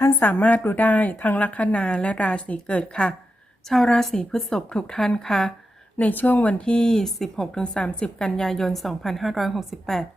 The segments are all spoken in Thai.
ท่านสามารถดูได้ทั้งลัคนาและราศีเกิดค่ะ ชาวราศีพฤษภทุกท่านคะในช่วงวันที่ 16-30 กันยายน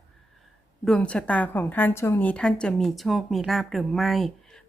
2568 ดวงชะตาของท่านช่วงนี้ท่านจะมีโชคมีลาภหรือไม่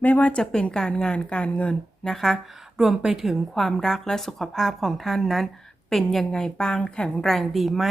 ไม่ว่าจะเป็นการงานการเงินนะคะ รวมไปถึงความรักและสุขภาพของท่านนั้น เป็นยังไงบ้างแข็งแรงดีไหม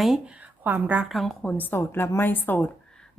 ความรักทั้งคนโสดและไม่โสด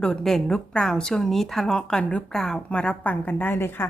โดดเด่นหรือเปล่าช่วงนี้ทะเลาะกันหรือเปล่ามารับฟังกันได้เลยค่ะ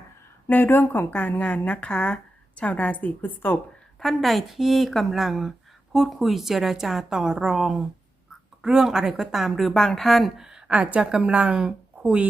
ในเรื่องของการงานนะคะ ชาวราศีพฤษภท่านใดที่กำลังพูดคุยเจรจาต่อรอง เรื่องอะไรก็ตามหรือบางท่านอาจจะกำลังคุย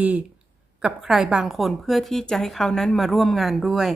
กับใครบางคนเพื่อที่จะให้เขานั้นมาร่วมงานด้วย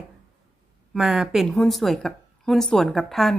มาเป็นหุ้นส่วนกับหุ้นส่วนกับท่าน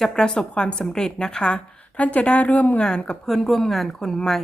จะประสบความสำเร็จนะคะ ท่านจะได้ร่วมงานกับเพื่อนร่วมงานคนใหม่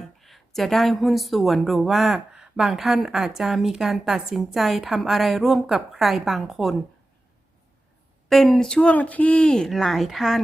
จะได้หุ้นส่วนหรือว่า บางท่านอาจจะมีการตัดสินใจทำอะไรร่วมกับใครบางคน เป็นช่วงที่หลายท่าน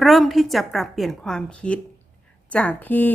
เริ่มที่จะปรับเปลี่ยนความคิด จากที่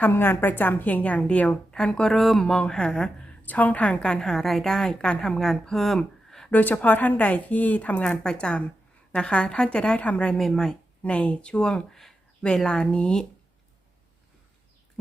ทำงานประจำเพียงอย่างเดียว ท่านก็เริ่มมองหาช่องทางการหารายได้ การทำงานเพิ่ม โดยเฉพาะท่านใดที่ทำงานประจำนะคะ ท่านจะได้ทำอะไรใหม่ ๆ ในช่วงเวลานี้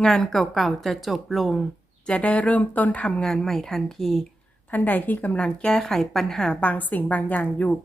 งานเก่าๆจะจบลง จะได้เริ่มต้นทำงานใหม่ทันที ท่านใดที่กำลังแก้ไขปัญหาบางสิ่งบางอย่างอยู่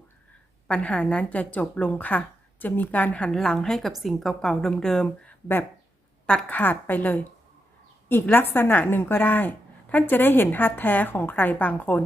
ปัญหานั้นจะจบลงค่ะ จะมีการหันหลังให้กับสิ่งเก่าๆเดิมๆแบบตัดขาดไปเลย อีกลักษณะหนึ่งก็ได้ ท่านจะได้เห็นท่าแท้ของใครบางคน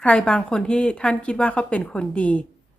ใครบางคนที่ท่านคิดว่าเขาเป็นคนดี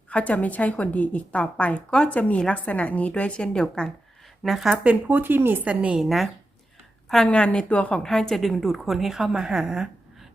เขาจะไม่ใช่คนดีอีกต่อไป ก็จะมีลักษณะนี้ด้วยเช่นเดียวกันนะคะ เป็นผู้ที่มีเสน่ห์นะ พลังงานในตัวของท่านจะดึงดูดคนให้เข้ามาหา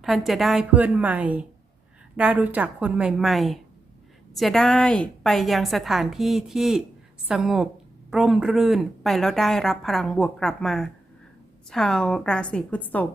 ท่านจะได้เพื่อนใหม่ ได้รู้จักคนใหม่ ๆ จะได้ไปยังสถานที่ที่สงบร่มรื่นไปแล้วได้รับพลังบวกกลับมา ชาวราศีพฤษภ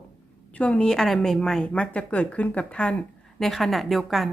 ช่วงนี้อะไรใหม่ ๆ มักจะเกิดขึ้นกับท่าน ในขณะเดียวกัน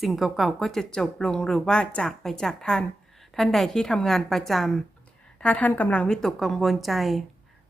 สิ่งเก่าๆก็จะจบลงหรือว่าจากไปจากท่าน ท่านใดที่ทำงานประจำถ้าท่านกำลังวิตกกังวลใจ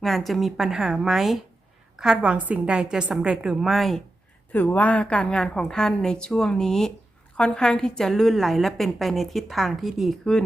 งานจะมีปัญหาไหม คาดหวังสิ่งใดจะสำเร็จหรือไม่ ถือว่าการงานของท่านในช่วงนี้ ค่อนข้างที่จะลื่นไหลและเป็นไปในทิศทางที่ดีขึ้น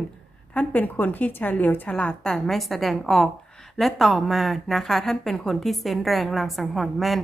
ท่านเป็นคนที่เฉลียวฉลาดแต่ไม่แสดงออก และต่อมานะคะ ท่านเป็นคนที่เซนแรงลางสังหรณ์แม่น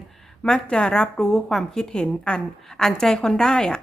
มักจะรับรู้ความคิดเห็นอันอ่านใจคนได้อะ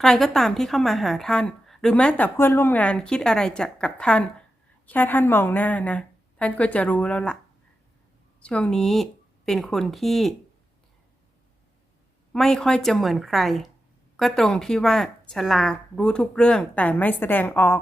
ใครก็ตามที่เข้ามาหาท่าน หรือแม้แต่เพื่อนร่วมงานคิดอะไรจะกับท่าน แค่ท่านมองหน้านะ ท่านก็จะรู้แล้วละ่ะ ช่วงนี้เป็นคนที่ ไม่ค่อยจะเหมือนใคร ก็ตรงที่ว่าฉลาดรู้ทุกเรื่องแต่ไม่แสดงออก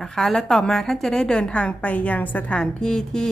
นะคะ และต่อมาท่านจะได้เดินทางไปยังสถานที่ที่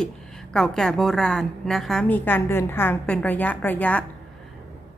เก่าแก่โบราณนะคะ มีการเดินทางเป็นระยะระยะ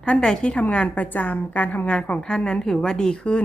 ท่านใดที่ทำงานประจำการทำงานของท่านนั้นถือว่าดีขึ้น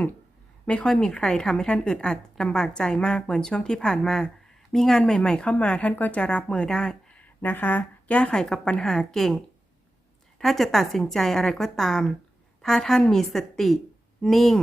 ไม่ค่อยมีใครทำให้ท่านอึดอัดลำบากใจมากเหมือนช่วงที่ผ่านมา มีงานใหม่ ๆ เข้ามาท่านก็จะรับมือได้นะคะ แก้ไขกับปัญหาเก่ง ถ้าจะตัดสินใจอะไรก็ตาม ถ้าท่านมีสติ นิ่ง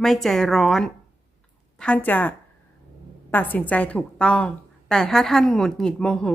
ไม่ใจร้อน ท่านจะตัดสินใจถูกต้อง แต่ถ้าท่านหงุดหงิดโมโห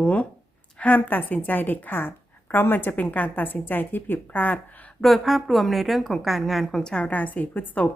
ห้ามตัดสินใจเด็ดขาด เพราะมันจะเป็นการตัดสินใจที่ผิดพลาด โดยภาพรวมในเรื่องของการงานของชาวราศีพฤษภ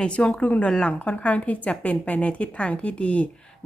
ในช่วงครึ่งเดือนหลังค่อนข้างที่จะเป็นไปในทิศทางที่ดี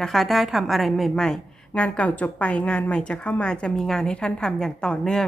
นะคะ ได้ทำอะไรใหม่ ๆ งานเก่าจบไปงานใหม่จะเข้ามาจะมีงานให้ท่านทำอย่างต่อเนื่อง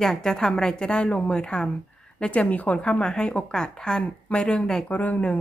อยากจะทำอะไรจะได้ลงมือทำและจะมีคนเข้ามาให้โอกาสท่าน ไม่เรื่องใดก็เรื่องหนึ่ง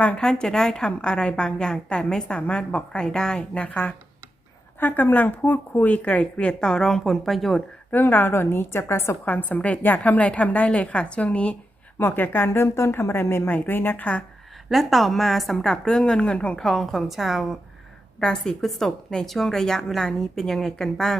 บางท่านจะได้ทำอะไรบางอย่าง แต่ไม่สามารถบอกใครได้นะคะ ถ้ากำลังพูดคุยไกล่เกลี่ยต่อรองผลประโยชน์ เรื่องราวเหล่านี้จะประสบความสำเร็จอยากทำอะไรทำได้เลยค่ะ ช่วงนี้เหมาะแก่การเริ่มต้นทำอะไรใหม่ ๆ ด้วยนะคะ และต่อมาสำหรับเรื่องเงินเงินทองทองของชาว ราศีพฤษภในช่วงระยะเวลานี้เป็นยังไงกันบ้าง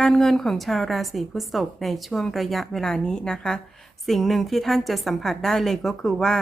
การเงินของชาวราศีพฤษภในช่วงระยะเวลานี้นะคะ สิ่งหนึ่งที่ท่านจะสัมผัสได้เลยก็คือว่า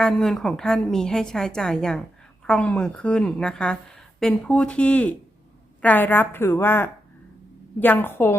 การเงินของท่านมีให้ใช้จ่ายอย่างคล่องมือขึ้นนะคะ เป็นผู้ที่รายรับถือว่ายังคง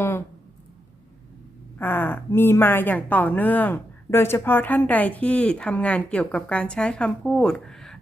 มีมาอย่างต่อเนื่อง โดยเฉพาะท่านใดที่ทำงานเกี่ยวกับการใช้คำพูด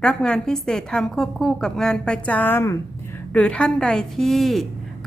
รับงานพิเศษทำควบคู่กับงานประจำหรือท่านใดที่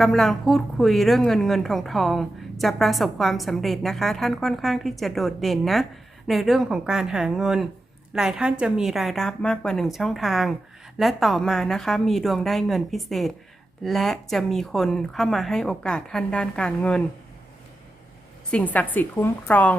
กำลังพูดคุยเรื่องเงินเงินทองทองจะประสบความสำเร็จนะคะ ท่านค่อนข้างที่จะโดดเด่นนะ ในเรื่องของการหาเงิน หลายท่านจะมีรายรับมากกว่าหนึ่งช่องทาง และต่อมานะคะมีดวงได้เงินพิเศษ และจะมีคนเข้ามาให้โอกาสท่านด้านการเงิน สิ่งศักดิ์สิทธิ์คุ้มครอง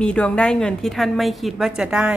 มีดวงได้เงินที่ท่านไม่คิดว่าจะได้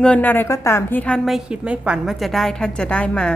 เงินอะไรก็ตามที่ท่านไม่คิดไม่ฝันว่าจะได้ท่านจะได้มา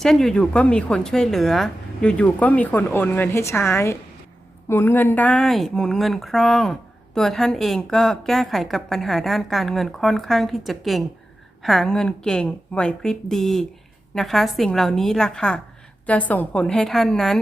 เช่นอยู่ๆก็มีคนช่วยเหลือ อยู่ๆก็มีคนโอนเงินให้ใช้ หมุนเงินได้ หมุนเงินคล่อง ตัวท่านเองก็แก้ไขกับปัญหาด้านการเงินค่อนข้างที่จะเก่ง หาเงินเก่งไหวพริบดีนะคะ สิ่งเหล่านี้ล่ะค่ะ จะส่งผลให้ท่านนั้น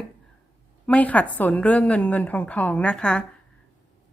ไม่ขัดสนเรื่องเงินเงินทองทองนะคะ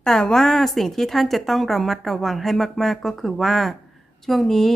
แต่ว่าสิ่งที่ท่านจะต้องระมัดระวังให้มาก ๆ ก็คือว่า ช่วงนี้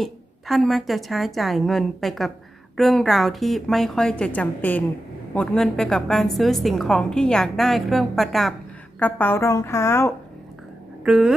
ท่านมักจะใช้จ่ายเงินไปกับเรื่องราวที่ไม่ค่อยจะจำเป็น หมดเงินไปกับการซื้อสิ่งของที่อยากได้เครื่องประดับ กระเป๋ารองเท้า หรือ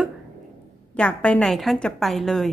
อยากไปไหนท่านจะไปเลย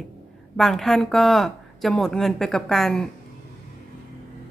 บางท่านก็จะหมดเงินไปกับการ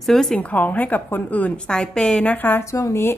ซื้อสิ่งของให้กับคนอื่น สายเปนะคะ ช่วงนี้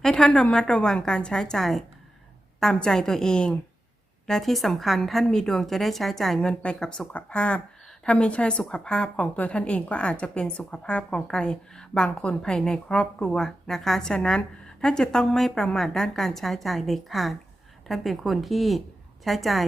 ให้ท่านระมัดระวังการใช้จ่าย ตามใจตัวเอง และที่สำคัญท่านมีดวงจะได้ใช้จ่ายเงินไปกับสุขภาพ ถ้าไม่ใช่สุขภาพของตัวท่านเองก็อาจจะเป็นสุขภาพของใคร บางคนภายในครอบครัวนะคะ ฉะนั้นท่านจะต้องไม่ประมาทด้านการใช้จ่ายเด็ดขาด ท่านเป็นคนที่ใช้จ่าย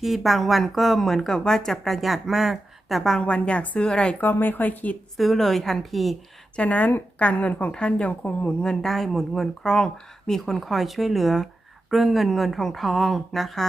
ที่บางวันก็เหมือนกับว่าจะประหยัดมาก แต่บางวันอยากซื้ออะไรก็ไม่ค่อยคิดซื้อเลยทันที ฉะนั้นการเงินของท่านยังคงหมุนเงินได้หมุนเงินคล่อง มีคนคอยช่วยเหลือ เรื่องเงินเงินทองทองนะคะ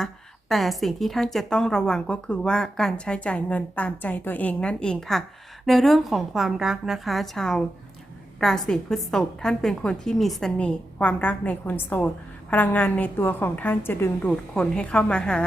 แต่สิ่งที่ท่านจะต้องระวังก็คือว่าการใช้จ่ายเงินตามใจตัวเองนั่นเองค่ะ ในเรื่องของความรักนะคะ ชาวราศีพฤษภท่านเป็นคนที่มีเสน่ห์ความรักในคนโสด พลังงานในตัวของท่านจะดึงดูดคนให้เข้ามาหา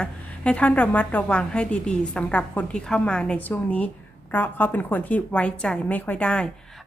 ให้ท่านระมัดระวังให้ดีๆสำหรับคนที่เข้ามาในช่วงนี้ เพราะเขาเป็นคนที่ไว้ใจไม่ค่อยได้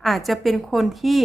อาจจะเป็นคนที่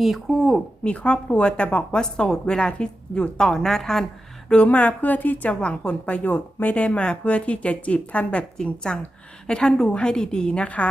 มีคู่มีครอบครัวแต่บอกว่าโสดเวลาที่อยู่ต่อหน้าท่าน หรือมาเพื่อที่จะหวังผลประโยชน์ ไม่ได้มาเพื่อที่จะจีบท่านแบบจริงจัง ให้ท่านดูให้ดีๆนะคะ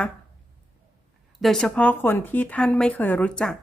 โดยเฉพาะคนที่ท่านไม่เคยรู้จัก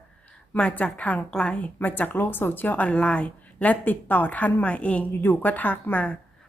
มาจากทางไกล มาจากโลกโซเชียลออนไลน์ และติดต่อท่านมาเองอยู่ๆก็ทักมา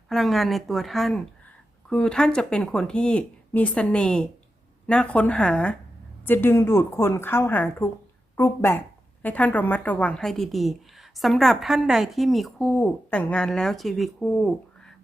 พลังงานในตัวท่าน คือท่านจะเป็นคนที่มีสเสน่ห์น่าค้นหา จะดึงดูดคนเข้าหาทุก รูปแบบให้ท่านระมัดระวังให้ดีๆสำหรับท่านใดที่มีคู่แต่งงานแล้วชีวิตคู่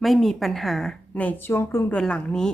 ไม่มีปัญหาในช่วงครึ่งเดือนหลังนี้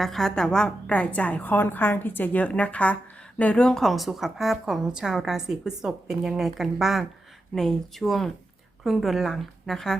นะคะ แต่ว่ารายจ่ายค่อนข้างที่จะเยอะนะคะ ในเรื่องของสุขภาพของชาวราศีพฤษภเป็นยังไงกันบ้าง ในช่วงครึ่งเดือนหลังนะคะ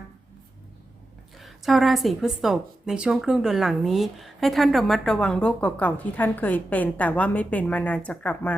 ชาวราศีพฤษภในช่วงครึ่งเดือนหลังนี้ ให้ท่านระมัดระวังโรคเก่าๆที่ท่านเคยเป็น แต่ว่าไม่เป็นมานานจะกลับมา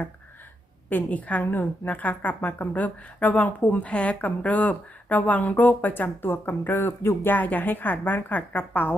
เป็นอีกครั้งหนึ่งนะคะ กลับมากำเริบ ระวังภูมิแพ้กำเริบ ระวังโรคประจำตัวกำเริบยุกยาอย่าให้ขาดบ้านขาดกระเป๋า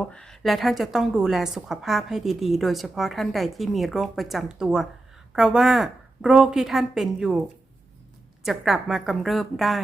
และท่านจะต้องดูแลสุขภาพให้ดีๆ โดยเฉพาะท่านใดที่มีโรคประจำตัว เพราะว่าโรคที่ท่านเป็นอยู่ จะกลับมากำเริบได้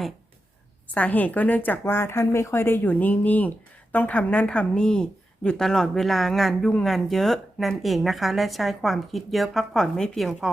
สาเหตุก็เนื่องจากว่าท่านไม่ค่อยได้อยู่นิ่งๆ ต้องทำนั่นทำนี่ อยู่ตลอดเวลางานยุ่งงานเยอะนั่นเองนะคะ และใช้ความคิดเยอะพักผ่อนไม่เพียงพอ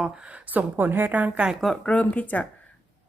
ส่งผลให้ร่างกายก็เริ่มที่จะ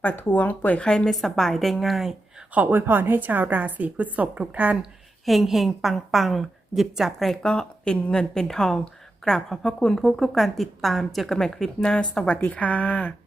ประท้วงป่วยไข้ไม่สบายได้ง่าย ขออวยพรให้ชาวราศีพฤษภทุกท่านเฮงเฮงปังปังหยิบจับอะไรก็เป็นเงินเป็นทอง กราบขอบพระคุณทุกทุกการติดตามเจอกันใหม่คลิปหน้า สวัสดีค่ะ